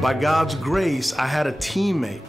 by God's grace, I had a teammate.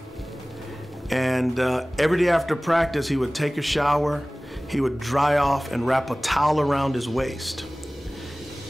And uh, every day after practice, he would take a shower, he would dry off and wrap a towel around his waist.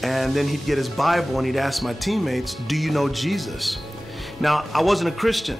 And then he'd get his Bible and he'd ask my teammates, Do you know Jesus? Now, I wasn't a Christian.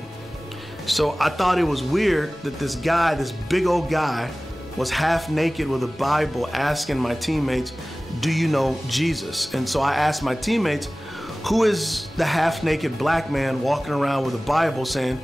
So I thought it was weird that this guy, this big old guy, was half naked with a Bible asking my teammates, Do you know Jesus? And so I asked my teammates, Who is the half naked black man walking around with a Bible saying,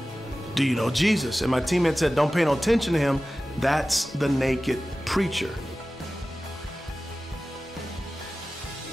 Do you know Jesus? And my teammate said, Don't pay no attention to him. That's the naked preacher.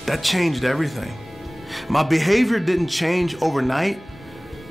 That changed everything. My behavior didn't change overnight,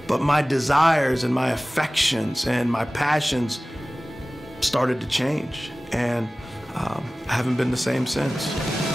but my desires and my affections and my passions started to change. And um, I haven't been the same since.